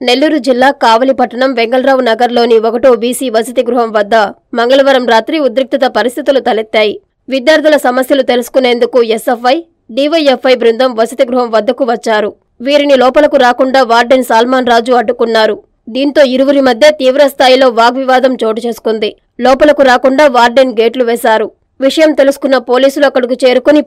నెల్లూరు జిల్లా కావలిపట్టణం వెంగళరావు నగర్లోని ఒకటో బీసీ వసతి గృహం వద్ద మంగళవారం రాత్రి ఉద్రిక్తత పరిస్థితులు తలెత్తాయి. విద్యార్థుల సమస్యలు తెలుసుకునేందుకు ఎస్ఎఫ్ఐ డివైఎఫ్ఐ బృందం వసతి గృహం వద్దకు వచ్చారు. వీరిని లోపలకు రాకుండా వార్డెన్ సల్మాన్ రాజు అడ్డుకున్నారు. దీంతో ఇరువురి మధ్య తీవ్రస్థాయిలో వాగ్వివాదం చోటు చేసుకుంది. లోపలకు రాకుండా వార్డెన్ గేట్లు వేశారు. విషయం తెలుసుకున్న పోలీసులు అక్కడకు చేరుకుని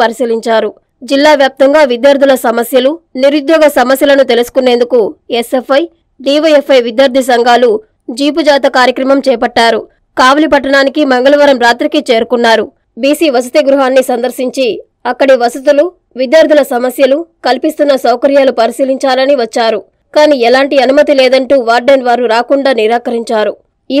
పరిశీలించారు. జిల్లా వ్యాప్తంగా విద్యార్థుల సమస్యలు నిరుద్యోగ సమస్యలను తెలుసుకునేందుకు ఎస్ఎఫ్ఐ డీవైఎఫ్ఐ విద్యార్థి సంఘాలు జీపు జాత కార్యక్రమం చేపట్టారు. కావలి పట్టణానికి మంగళవారం రాత్రికి చేరుకున్నారు. బీసీ వసతి గృహాన్ని సందర్శించి అక్కడి వసతులు విద్యార్థుల సమస్యలు కల్పిస్తున్న సౌకర్యాలు పరిశీలించాలని వచ్చారు. కానీ ఎలాంటి అనుమతి లేదంటూ వార్డెన్ వారు రాకుండా నిరాకరించారు. ఈ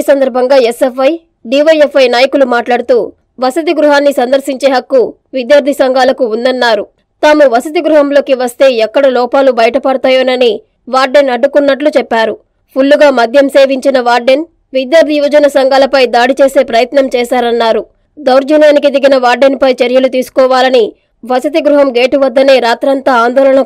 సందర్భంగా ఎస్ఎఫ్ఐ డివైఎఫ్ఐ నాయకులు మాట్లాడుతూ వసతి గృహాన్ని సందర్శించే హక్కు విద్యార్థి సంఘాలకు ఉందన్నారు. తాము వసతి గృహంలోకి వస్తే ఎక్కడ లోపాలు బయటపడతాయోనని వార్డెన్ అడ్డుకున్నట్లు చెప్పారు. ఫుల్లుగా మద్యం సేవించిన వార్డెన్ విద్యార్థి యువజన సంఘాలపై దాడి చేసే ప్రయత్నం చేశారన్నారు. దౌర్జన్యానికి దిగిన వార్డెన్పై చర్యలు తీసుకోవాలని వసతి గృహం గేటు వద్దనే రాత్రంతా ఆందోళన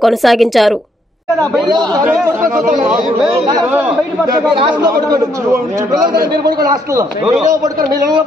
కొనసాగించారు.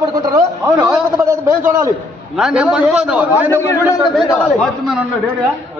పడుకుంటారు మేము చూడాలి. నేను పడుకోను?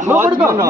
నువ్వు పడుకోను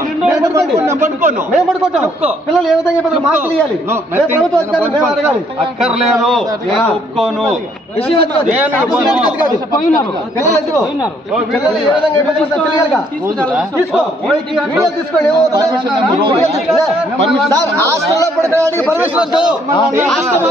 మేము పడుకుంటాం పిల్లలు ఏ విధంగా మాకు తెలియాలి మేము ప్రభుత్వ అధికారులు మేము అడగాలి. అక్కర్లేదు. నేను ఒప్పుకోను. పిల్లలు ఏ విధంగా తీసుకోండి. హాస్టల్లో పడుకోవడానికి పర్మిషన్ వద్దు. హాస్టల్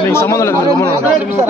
మీకు సంబంధం లేదు మీరు గమ్మున ఉండండి. మీకు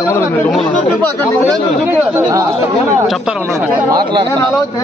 సంబంధం లేదు మీరు గమ్మున ఉండండి. చెప్తారా ఉండండి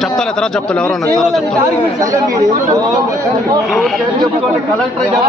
చెప్తారా తర్వాత చెప్తారు ఎవరో నాకు తర్వాత చెప్తారు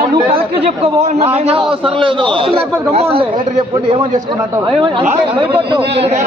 నువ్వు చెప్పండి ఏమని చేసుకున్నట్టు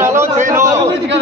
అలో చేయను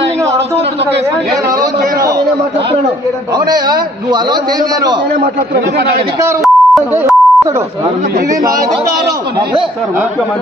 నేను అలో చేయను నేనే మాట్లాడుతున్నాను అవునయ్యా నువ్వు అలో చేయలేరు నేనే మాట్లాడుతున్నాను ఇది నా అధికారం ఇది నా అధికారం.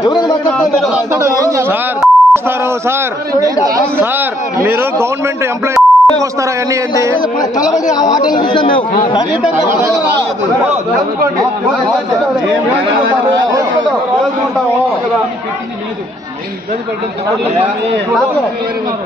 ఎవరైనా మాట్లాడుతున్నాను సార్ వస్తారు సార్. సార్ మీరు గవర్నమెంట్ ఎంప్లాయీ వస్తారా? అన్ని ఏంది? మేము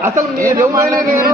అసలు మీరెవరైనా నేను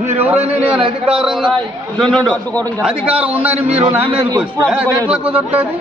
మీరెవరైనా నేను అధికారంగా చూడండి అధికారం ఉందని మీరు నా మీదకి వస్తే అది ఎట్లా కుదురుతుంది?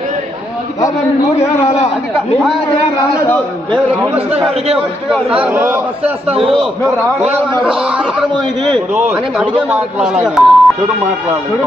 కార్యక్రమం ఇది. అడిగే మాట్లాడాలి. చెడు మాట్లాడలేదు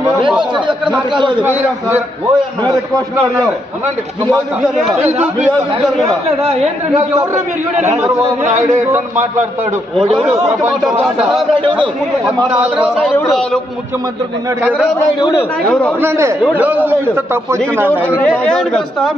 చంద్రబాబు నాయుడు ఎట్లా మాట్లాడతాడు. సంవత్సరాలు ముఖ్యమంత్రి ఉన్నాడు. తప్పు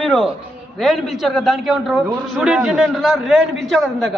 మీరు? రేణు పిలిచారు కదా దానికి ఏమంటారు? స్టూడెంట్ యూనియన్ అంటున్నారు రేణు పిలిచావు కదా ఇందాక.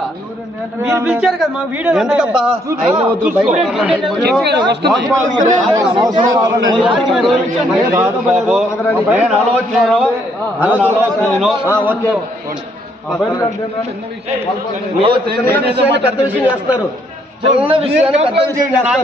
మీరు పిలిచారు కదా మా వీడియో ఎందుకబ్బా? అయినా వద్దు బయట కాదు బాబు నేను ఆలోచన ఆలోచన పెద్ద విషయం. చేస్తారు. చిన్న విషయాన్ని పెద్ద విషయం చేస్తారు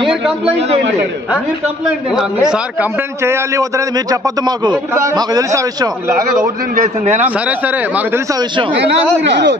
మీరు కంప్లైంట్ చేయండి. మీరు కంప్లైంట్ చేయండి. సార్ కంప్లైంట్ చేయాలి వద్దనేది మీరు చెప్పొద్దు మాకు. మాకు తెలుసు ఆ విషయం. సరే సరే మాకు తెలుసు ఆ విషయం?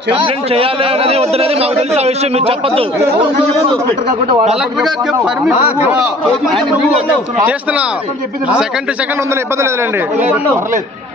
కంప్లైంట్ చేయాలి. అనేది వద్దనేది మాకు తెలుసు ఆ విషయం మీరు చెప్పొద్దు. చేస్తున్నా. సెకండ్ టు సెకండ్ ఉందని ఇబ్బంది లేదులేండి.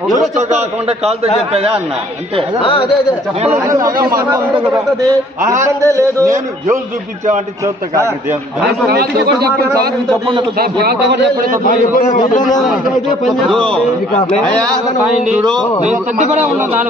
ఎవరితో కాకుండా కాల్తో చెప్పేదా అన్న అంతే ఆ, అదే అదే ఇబ్బందే లేదు నేను జోలు చూపించామంటే కాదు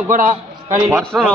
కూడా వర్షం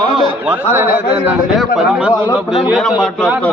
వర్షం అనేది ఏంటంటే పది మంది ఉన్నప్పుడు నేను మాట్లాడతాను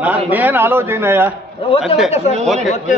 ఆ, నేను ఆలోచనయ్యా అంతే ఓకే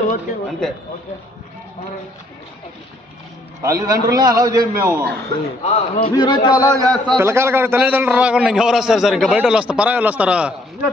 అంతే తల్లిదండ్రులనే అలౌ చేయం మేము. మీరు వచ్చి అలౌ చేస్తారు తల్లిదండ్రులు రాకుండా ఇంకెవరు వస్తారు సార్? ఇంకా బయట వాళ్ళు వస్తారు? పరాయి వాళ్ళు వస్తారా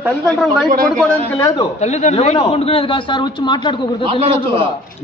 తల్లిదండ్రులు రైట్ లేదు. తల్లిదండ్రులు కొండుకునేది కాదు సార్ వచ్చి మాట్లాడుకోకూడదు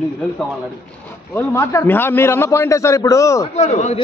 నీకు తెలుసా వాళ్ళని మీరు అన్న పాయింటే సార్ ఇప్పుడు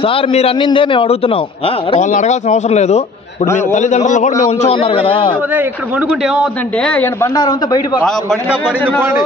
సార్ మీరు అన్నిందే మేము అడుగుతున్నాం వాళ్ళని అడగాల్సిన అవసరం లేదు ఇప్పుడు మీ తల్లిదండ్రులు కూడా మేము ఉంచమన్నారు కదా ఇక్కడ వండుకుంటే ఏమవుతుందంటే ఈయన బండారం అంతా బయట ఆ పడితే పడింది పోండి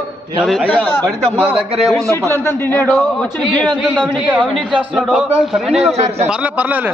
అయ్యా పడితే మా దగ్గర ఏముందో సీట్లు ఎంత తిన్నాడు వచ్చిన బియ్యం ఎంత ఉంది, అవినీతి అవినీతి చేస్తున్నాడు పర్లే పర్లేదు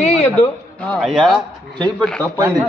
చేయొద్దు అయ్యా చేయి పెట్టి తప్పైంది.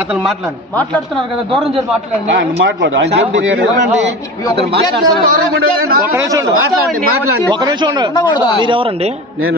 అతను మాట్లాడు. మాట్లాడుతున్నారు కదా దూరం చేసి మాట్లాడండి. ఆ, నువ్వు మాట్లాడు. ఆయన చెప్పి అతను ఒక నిమిషం ఉండు. ఒక నిమిషం. మీరు ఎవరండి నేను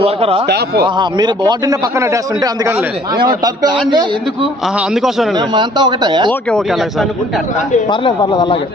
వర్కర్. స్టాఫ్. మీరు వాటిని పక్కన పెట్టేస్తుంటే తప్పేమండి ఎందుకు? అందుకోసం అంతా ఒకటే. ఓకే ఓకే అలాగే సార్. పర్లేదు పర్లేదు అలాగే.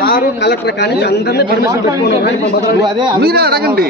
సారు కలెక్టర్ కానీ అందరినీ పర్మిషన్ అదే మీరే అడగండి.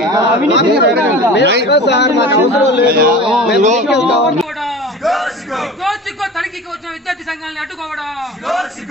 గోచికో తనిఖీకి వచ్చిన విద్యార్థి సంఘాలను అడ్డుకోవడం.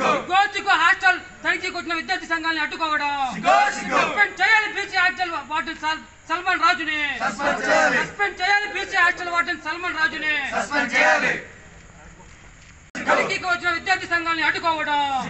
గోచికో హాస్టల్ తనిఖీకి వచ్చిన విద్యార్థి సంఘాలను అడ్డుకోవడం. సస్పెండ్ చేయాలి బీసీ హాస్టల్ సల్- సల్మాన్ రాజుని. సస్పెండ్ చేయాలి. బీసీ హాస్టల్ వార్డెన్ సల్మాన్ రాజుని. తనిఖీకి వచ్చిన విద్యార్థి సంఘాలను అడ్డుకోవడం.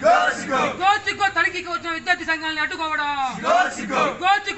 తనిఖీకి వచ్చిన విద్యార్థి సంఘాలను అడ్డుకోవడం.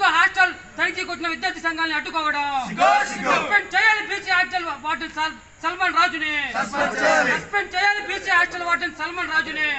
హాస్టల్ తనిఖీకి వచ్చిన విద్యార్థి సంఘాలను అడ్డుకోవడం. చేయాలి బీసీ హాస్టల్ సల్- సల్మాన్ రాజుని. సస్పెండ్ చేయాలి. బీసీ హాస్టల్ వార్డెన్ సల్మాన్ రాజుని.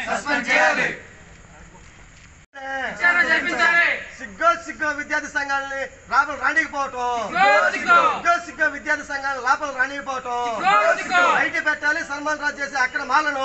సిగ్గో విద్యార్థి సంఘాలని లోపల రానికపోవటం. గోచికో సిగ్గో విద్యార్థి సంఘాలు లోపల రానికపోవటం. గోచికో బయట పెట్టాలి సల్మాన్ రాజు చేసే అక్రమాలను.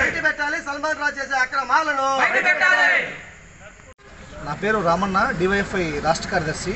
బయట పెట్టాలి. సల్మాన్ రాజు చేసే అక్రమాలను. నా పేరు రామన్న డివైఎఫ్ఐ రాష్ట్ర కార్యదర్శి.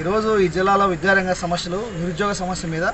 ఈరోజు ఈ జిల్లాలో విద్యారంగ సమస్యలు నిరుద్యోగ సమస్య మీద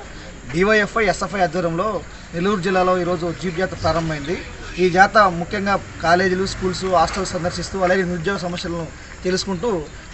డివైఎఫ్ఐ ఎస్ఎఫ్ఐ ఆధ్వర్యంలో నెల్లూరు జిల్లాలో ఈరోజు జీప్ జాత ప్రారంభమైంది. ఈ జాత ముఖ్యంగా కాలేజీలు స్కూల్స్ హాస్టల్స్ సందర్శిస్తూ అలాగే నిరుద్యోగ సమస్యలను తెలుసుకుంటూ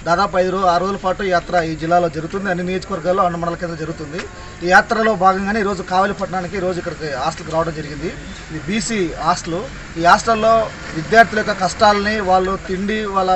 దాదాపు ఐదు రోజు ఆరు రోజుల పాటు యాత్ర ఈ జిల్లాలో జరుగుతుంది. అన్ని నియోజకవర్గాల్లో అన్న మండల కింద జరుగుతుంది. ఈ యాత్రలో భాగంగానే ఈరోజు కావలిపట్నానికి ఈరోజు ఇక్కడికి హాస్టల్కి రావడం జరిగింది. ఇది బీసీ హాస్టల్ ఈ హాస్టల్లో విద్యార్థుల యొక్క కష్టాలని వాళ్ళు తిండి వాళ్ళ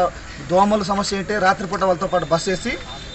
దోమల సమస్య ఏంటి రాత్రిపూట వాళ్ళతో పాటు బస్ చేసి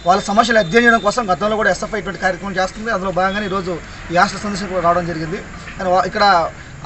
వాళ్ళ సమస్యలు అధ్యయనం చేయడం కోసం గతంలో కూడా ఎస్ఎఫ్ఐ ఇటువంటి కార్యక్రమం చేస్తుంది. అందులో భాగంగానే ఈరోజు ఈ హాస్టల్ సందర్శన కూడా రావడం జరిగింది. కానీ ఇక్కడ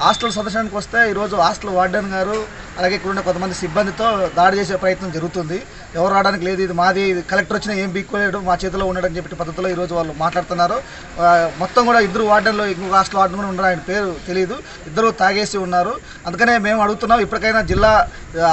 హాస్టల్ సందర్శనానికి వస్తే ఈరోజు హాస్టల్ వార్డెన్ గారు అలాగే ఇక్కడ ఉన్న కొంతమంది సిబ్బందితో దాడి చేసే ప్రయత్నం జరుగుతుంది. ఎవరు రావడానికి లేదు ఇది మాది కలెక్టర్ వచ్చినా ఏం బీక్కోలేడు మా చేతిలో ఉండడం చెప్పి పద్ధతిలో ఈరోజు వాళ్ళు మాట్లాడుతున్నారు. మొత్తం కూడా ఇద్దరు వార్డెన్లో ఇంకొక హాస్టల్ వార్డెన్ కూడా ఉన్నారు ఆయన పేరు తెలియదు ఇద్దరు తాగేసి ఉన్నారు. అందుకనే మేము అడుగుతున్నాం ఇప్పటికైనా జిల్లా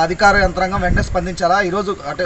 అధికార యంత్రాంగం వెంటనే స్పందించాలా? ఈరోజు అంటే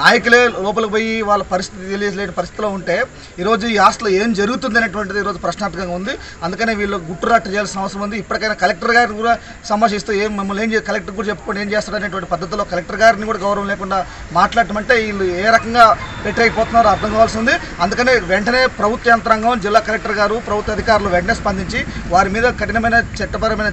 నాయకులే లోపలికి పోయి వాళ్ళ పరిస్థితి తెలియలేని పరిస్థితిలో ఉంటే ఈరోజు ఈ హాస్టల్లో ఏం జరుగుతుంది అనేటువంటిది ఈరోజు ప్రశ్నార్థకంగా ఉంది. అందుకనే వీళ్ళు గుట్టురాట్టు చేయాల్సిన అవసరం ఉంది. ఇప్పటికైనా కలెక్టర్ గారిని కూడా సంభాషిస్తూ ఏం మమ్మల్ని ఏం కలెక్టర్ కూడా చెప్పుకొని ఏం చేస్తాడు అనేటువంటి పద్ధతిలో కలెక్టర్ గారిని కూడా గౌరవం లేకుండా మాట్లాడటం అంటే వీళ్ళు ఏ రకంగా వ్యతిరేకపోతున్నారో అర్థం కావాల్సి ఉంది. అందుకనే వెంటనే ప్రభుత్వ యంత్రాంగం జిల్లా కలెక్టర్ గారు ప్రభుత్వ అధికారులు వెంటనే స్పందించి వారి మీద కఠినమైన చట్టపరమైన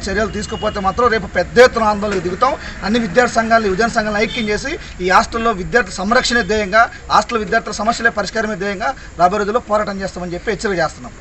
చర్యలు తీసుకుపోతే మాత్రం రేపు పెద్ద ఎత్తున ఆందోళనకు దిగుతాం. అన్ని విద్యార్థి సంఘాలు యువజన సంఘాలను ఐక్యం చేసి ఈ హాస్టల్లో విద్యార్థి సంరక్షణ ధ్యేయంగా హాస్టల్ విద్యార్థుల సమస్యలే పరిష్కారమే ధ్యేయంగా రాబోయే రోజుల్లో పోరాటం చేస్తామని చెప్పి హెచ్చరిక చేస్తున్నాం.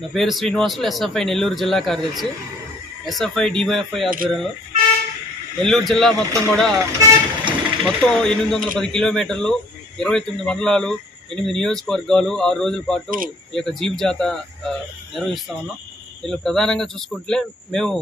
నా పేరు శ్రీనివాసులు ఎస్ఎఫ్ఐ నెల్లూరు జిల్లా కార్యదర్శి. ఎస్ఎఫ్ఐ డివైఎఫ్ఐ ఆధ్వర్యంలో నెల్లూరు జిల్లా మొత్తం కూడా మొత్తం ఎనిమిది వందల పది కిలోమీటర్లు ఇరవై తొమ్మిది మండలాలు ఎనిమిది నియోజకవర్గాలు ఆరు రోజుల పాటు ఈ యొక్క జీప్ జాత నిర్వహిస్తూ నిర్వహిస్తా ఉన్నాం. దీనిలో ప్రధానంగా చూసుకుంటే మేము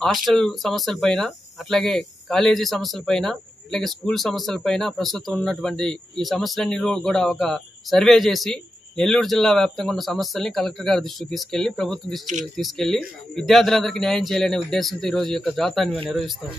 హాస్టల్ సమస్యలపైన అట్లాగే కాలేజీ సమస్యలపైన అట్లాగే స్కూల్ సమస్యలపైన ప్రస్తుతం ఉన్నటువంటి ఈ సమస్యలన్నీ కూడా ఒక సర్వే చేసి నెల్లూరు జిల్లా వ్యాప్తంగా ఉన్న సమస్యల్ని కలెక్టర్ గారి దృష్టికి తీసుకెళ్ళి ప్రభుత్వం దృష్టికి తీసుకెళ్ళి విద్యార్థులందరికీ న్యాయం చేయాలనే ఉద్దేశంతో ఈరోజు యొక్క జాతాన్ని మేము నిర్వహిస్తాం.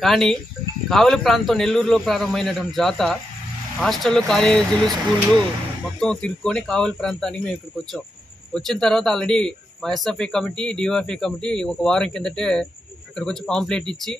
కానీ కావలి ప్రాంతం నెల్లూరులో ప్రారంభమైనటువంటి జాత హాస్టళ్ళు కాలేజీలు స్కూళ్ళు మొత్తం తిరుక్కొని కావలి ప్రాంతానికి మేము ఇక్కడికి వచ్చాం. వచ్చిన తర్వాత ఆల్రెడీ మా ఎస్ఎఫ్ఐ కమిటీ డివైఎఫ్ఐ కమిటీ ఒక వారం కిందటే అక్కడికి వచ్చి పాంప్లెట్ ఇచ్చి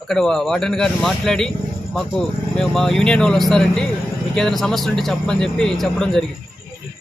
అక్కడ వా- వార్డెన్ గారిని మాట్లాడి మాకు మేము మా యూనియన్ వాళ్ళు వస్తారండి మీకు ఏదైనా సమస్య ఉంటే చెప్పమని చెప్పి చెప్పడం జరిగింది.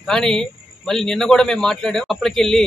కానీ మళ్ళీ నిన్న కూడా మేము మాట్లాడాం. అప్పటికి వెళ్ళి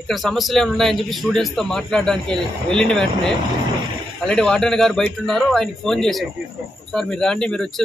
ఇక్కడ సమస్యలు ఏమైనా ఉన్నాయని చెప్పి స్టూడెంట్స్తో మాట్లాడడానికి వెళ్ళిన వెంటనే ఆల్రెడీ వార్డెన్ గారు బయట ఉన్నారు. ఆయనకి ఫోన్ చేశాం. సార్ మీరు రాండి మీరు వచ్చి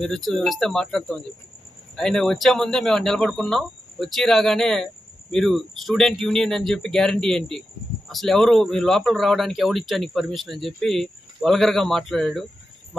మీరు వచ్చి వస్తే మాట్లాడతామని చెప్పి. ఆయన వచ్చే ముందే మేము నిలబడుకున్నాం. వచ్చి రాగానే మీరు స్టూడెంట్ యూనియన్ అని చెప్పి గ్యారంటీ ఏంటి? అసలు ఎవరు మీరు లోపల రావడానికి ఎవరు ఇచ్చా నీకు పర్మిషన్ అని చెప్పి వల్గర్గా మాట్లాడాడు.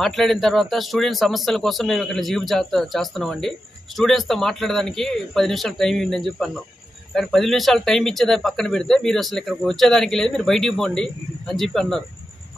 మాట్లాడిన తర్వాత స్టూడెంట్ సమస్యల కోసం మేము ఇక్కడ జీవి చేస్తున్నామండి. స్టూడెంట్స్తో మాట్లాడడానికి పది నిమిషాలు టైం ఇవ్వండి అని చెప్పి అన్నాం. కానీ పది నిమిషాలు టైం ఇచ్చేదా పక్కన పెడితే మీరు అసలు ఇక్కడికి వచ్చేదానికి లేదు మీరు బయటికి పోండి అని చెప్పి అన్నారు.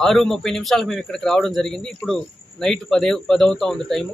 ఆరు ముప్పై నిమిషాలకు మేము ఇక్కడికి రావడం జరిగింది. ఇప్పుడు నైట్ పదే పది అవుతా ఉంది టైము.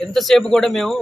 ఎంతసేపు కూడా మేము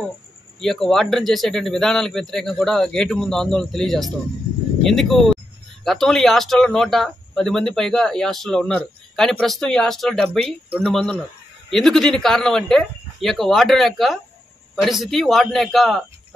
ఈ యొక్క వార్డన్ చేసేటువంటి విధానాలకు వ్యతిరేకంగా కూడా గేటు ముందు ఆందోళన తెలియజేస్తాం. ఎందుకు? గతంలో ఈ హాస్టల్లో నూట పది మంది పైగా ఈ హాస్టల్లో ఉన్నారు. కానీ ప్రస్తుతం ఈ హాస్టల్లో డెబ్బై రెండు మంది ఉన్నారు. ఎందుకు దీనికి కారణం అంటే ఈ యొక్క వార్డన్ యొక్క పరిస్థితి వార్డన్ యొక్క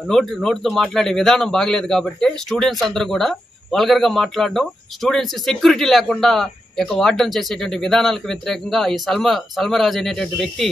నోటు నోటుతో మాట్లాడే విధానం బాగలేదు కాబట్టి స్టూడెంట్స్ అందరూ కూడా వల్గర్గా మాట్లాడడం స్టూడెంట్స్ సెక్యూరిటీ లేకుండా యొక్క వార్డన్ చేసేటువంటి విధానాలకు వ్యతిరేకంగా ఈ సల్మ సల్మరాజ్ అనేటువంటి వ్యక్తి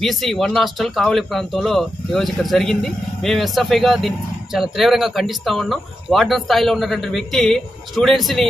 బీసీ వన్ హాస్టల్ కావలి ప్రాంతంలో ఈరోజు ఇక్కడ జరిగింది. మేము ఎస్ఎఫ్ఐగా దీన్ని చాలా తీవ్రంగా ఖండిస్తా ఉన్నాం. వార్డన్ స్థాయిలో ఉన్నటువంటి వ్యక్తి స్టూడెంట్స్ని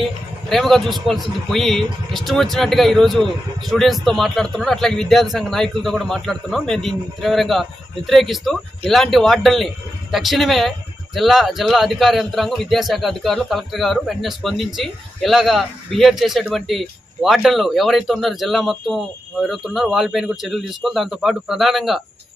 ప్రేమగా చూసుకోవాల్సింది పోయి ఇష్టం వచ్చినట్టుగా ఈరోజు స్టూడెంట్స్తో మాట్లాడుతున్నాం అట్లాగే విద్యార్థి సంఘ నాయకులతో కూడా మాట్లాడుతున్నాం. మేము దీన్ని తీవ్రంగా వ్యతిరేకిస్తూ ఇలాంటి వార్డల్ని తక్షణమే జిల్లా జిల్లా అధికార యంత్రాంగం విద్యాశాఖ అధికారులు కలెక్టర్ గారు వెంటనే స్పందించి ఇలాగా బిహేవ్ చేసేటువంటి వార్డన్లు ఎవరైతే ఉన్నారో జిల్లా మొత్తం ఎవరైతే ఉన్నారో వాళ్ళపైన కూడా చర్యలు తీసుకోవాలి. దాంతోపాటు ప్రధానంగా